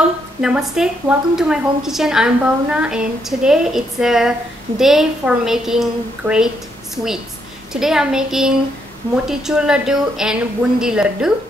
Namaste, welcome to my home kitchen. I'm Bhavna and today it's a day for making great sweets. Today I'm making motichur laddu and bundi laddu.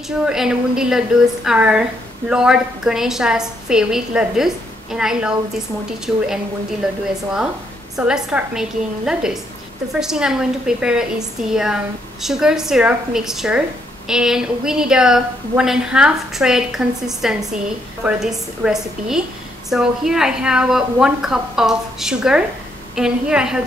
Motichur and bundi laddus are Lord Ganesha's favorite laddus and I love this motichur and bundi laddu as well. So let's start making laddus. The first thing I'm going to prepare is the um, sugar syrup mixture and we need a one and a half thread consistency for this recipe. So here I have one cup of sugar and here I have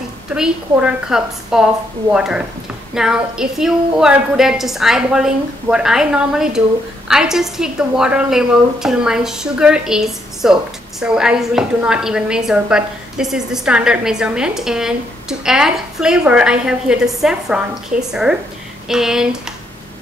the three quarter cups of water. Now, if you are good at just eyeballing what I normally do, I just take the water level till my sugar is soaked. So I usually do not even measure, but this is the standard measurement. And to add flavor, I have here the saffron kesar and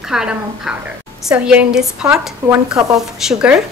cardamom powder. So here in this pot, one cup of sugar,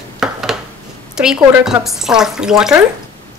three quarter cups of water.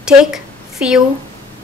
Take few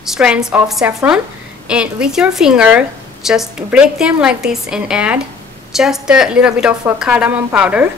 strands of saffron and with your finger just break them like this and add just a little bit of cardamom powder.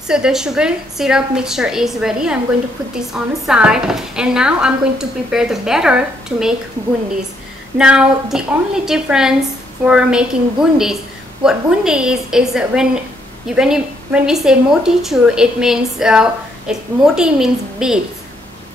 So the sugar syrup mixture is ready. I'm going to put this on the side and now i'm going to prepare the batter to make bundis now the only difference for making bundis what bundi is is when you when you when we say motichur it means uh, it moti means beads.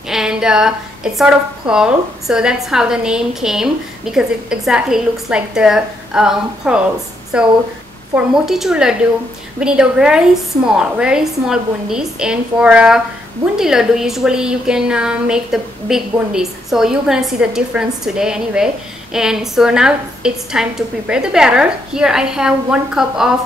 And uh, it's sort of pearl so that's how the name came because it exactly looks like the um, pearls so for motichur laddu we need a very small very small bundis and for uh, bundi laddu usually you can uh, make the big bundis. So you're gonna see the difference today anyway. And so now it's time to prepare the batter. Here I have one cup of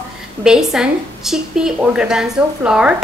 besan chickpea or garbanzo flour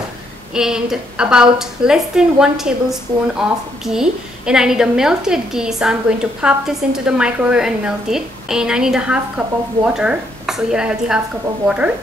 and about less than one tablespoon of ghee and I need a melted ghee so I'm going to pop this into the microwave and melt it. And I need a half cup of water. So here I have the half cup of water.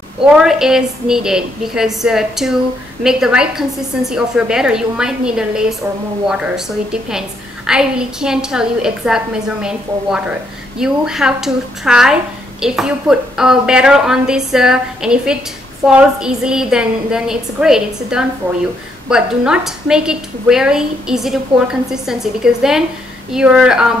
Or is needed because uh, to make the right consistency of your batter you might need a less or more water. So it depends. I really can't tell you exact measurement for water. You have to try. If you put a batter on this uh, and if it falls easily then then it's great it's done for you. But do not make it very easy to pour consistency because then your uh,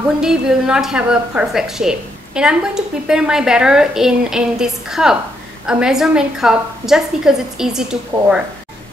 bundi will not have a perfect shape. And I'm going to prepare my batter in in this cup a measurement cup just because it's easy to pour.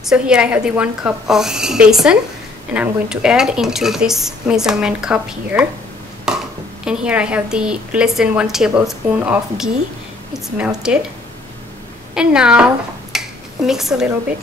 So here I have the one cup of besan and I'm going to add into this measurement cup here. And here I have the less than one tablespoon of ghee. It's melted and now mix a little bit.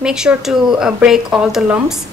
Make sure to uh, break all the lumps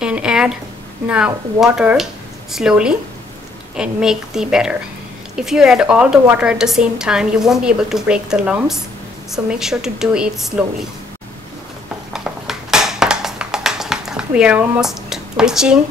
and add now water slowly and make the batter. If you add all the water at the same time you won't be able to break the lumps. So make sure to do it slowly. We are almost reaching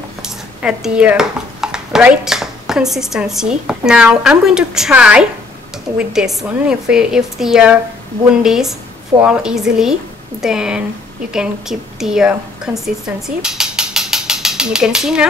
at the uh, right consistency. Now I'm going to try with this one. If, if the uh, bundis fall easily then you can keep the uh, consistency. You can see now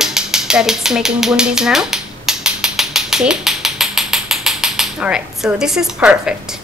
that it's making bundis now. See? Alright so this is perfect.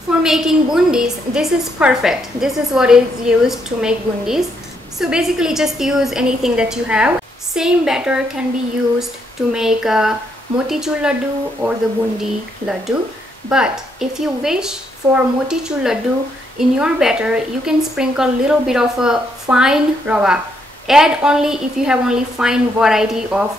For making bundis this is perfect. This is what is used to make bundis so basically just use anything that you have. Same batter can be used to make a motichur laddu or the bundi laddu but if you wish for motichur laddu in your batter you can sprinkle a little bit of a fine rava add only if you have only fine variety of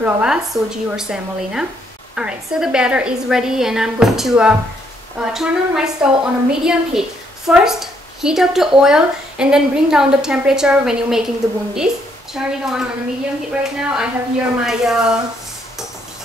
rava soji or semolina. All right so the batter is ready and i'm going to uh, uh, turn on my stove on a medium heat. First heat up the oil and then bring down the temperature when you're making the bundis turn it on on a medium heat right now. I have here my uh,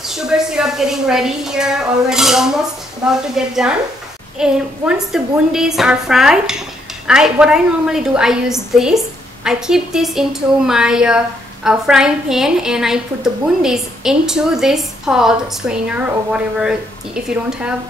sugar syrup getting ready here already almost about to get done. And once the bundis are fried I what I normally do I use this. I keep this into my uh, uh, frying pan and I put the bundis into this hot strainer or whatever if you don't have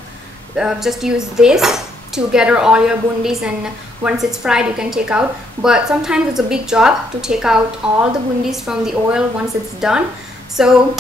uh, just use this to gather all your bundis and once it's fried you can take out. But sometimes it's a big job to take out all the bundis from the oil once it's done. So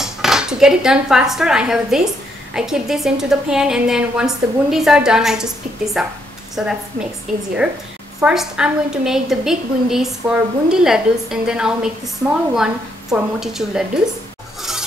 to get it done faster I have this I keep this into the pan and then once the bundis are done I just pick this up. So that makes easier. First I'm going to make the big bundis for bundi laddus and then I'll make the small one for motichur laddus.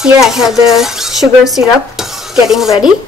Here I have the sugar syrup getting ready.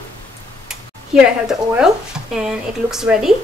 Here I have the oil and it looks ready.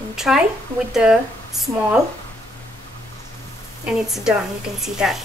And try with the small and it's done. You can see that.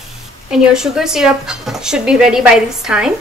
And your sugar syrup should be ready by this time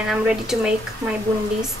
and I'm ready to make my bundis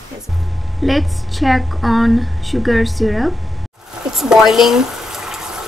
let's check on sugar syrup. It's boiling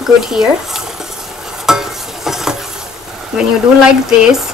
good here. When you do like this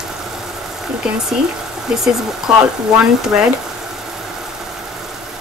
you can see this is called one thread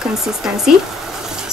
consistency.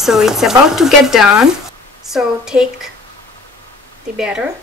So it's about to get done. So take the batter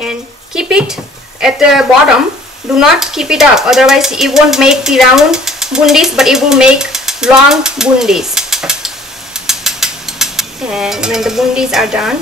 and keep it at the bottom do not keep it up otherwise it won't make the round bundis but it will make long bundis and when the bundis are done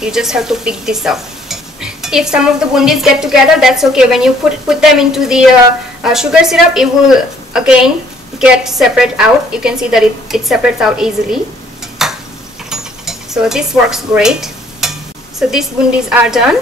you just have to pick this up. If some of the bundis get together that's okay. When you put put them into the uh, uh, sugar syrup it will again get separate out. You can see that it, it separates out easily. So this works great. So these bundis are done.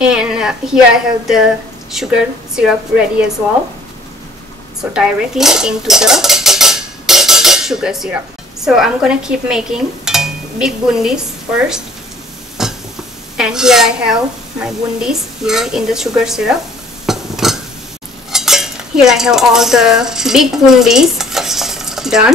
And uh, here I have the sugar syrup ready as well. So directly into the sugar syrup. So I'm gonna keep making big bundis first. And here I have my bundis here in the sugar syrup. Here I have all the big bundis done.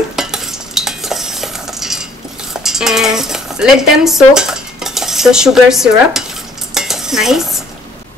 And let them soak the sugar syrup. Nice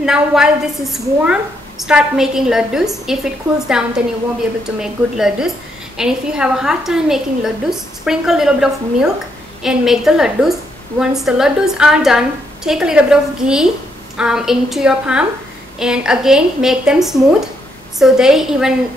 now while this is warm start making laddus. If it cools down then you won't be able to make good laddus. And if you have a hard time making laddus sprinkle a little bit of milk and make the laddus. Once the laddus are done take a little bit of ghee um, into your palm and again make them smooth so they even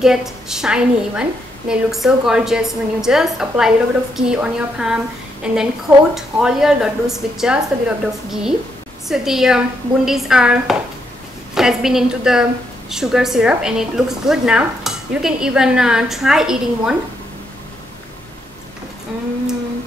get shiny even. They look so gorgeous when you just apply a little bit of ghee on your palm and then coat all your laddus with just a little bit of ghee so the um, bundis are has been into the sugar syrup and it looks good now. You can even uh, try eating one. Mm,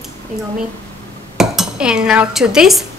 me and now to this.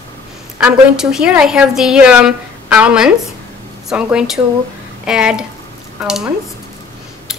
I'm going to here I have the um, almonds. So I'm going to add almonds.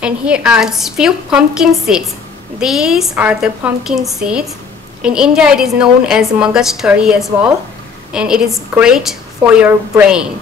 And here are few pumpkin seeds. These are the pumpkin seeds. In India it is known as magaj tari as well and it is great for your brain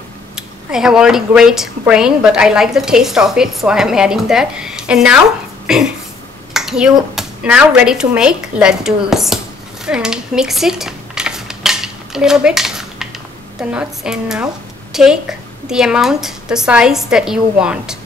I have already great brain but I like the taste of it so I am adding that and now you now ready to make laddus and mix it a little bit the nuts and now take the amount, the size that you want.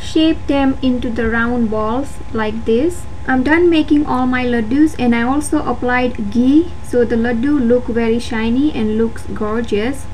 Shape them into the round balls like this. I'm done making all my laddus and I also applied ghee so the laddu look very shiny and looks gorgeous.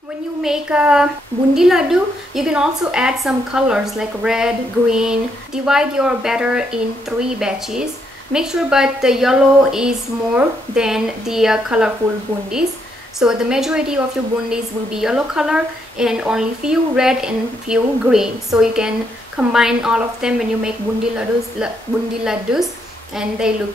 When you make a bundi laddu, you can also add some colors like red, green. Divide your batter in three batches. Make sure but the yellow is more than the uh, colorful bundis so the majority of your bundis will be yellow color and only few red and few green. So you can combine all of them when you make bundi laddus bundi laddus and they look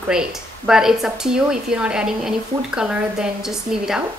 great. But it's up to you. If you're not adding any food color then just leave it out.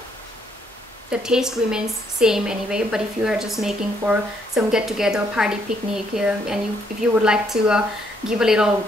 The taste remains same anyway but if you are just making for some get together party picnic uh, and you if you would like to uh, give a little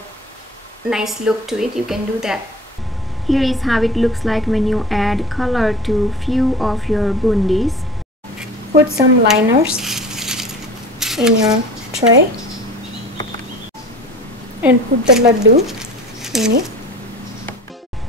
nice look to it you can do that here is how it looks like when you add color to few of your bundis. Put some liners in your tray and put the laddu in it.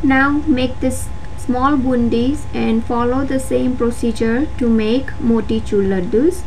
Now make this small bundis and follow the same procedure to make motichur laddus.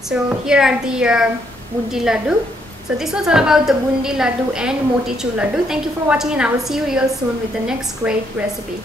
So here are the uh, bundi laddu so this was all about the bundi laddu and motichur laddu. Thank you for watching and I will see you real soon with the next great recipe.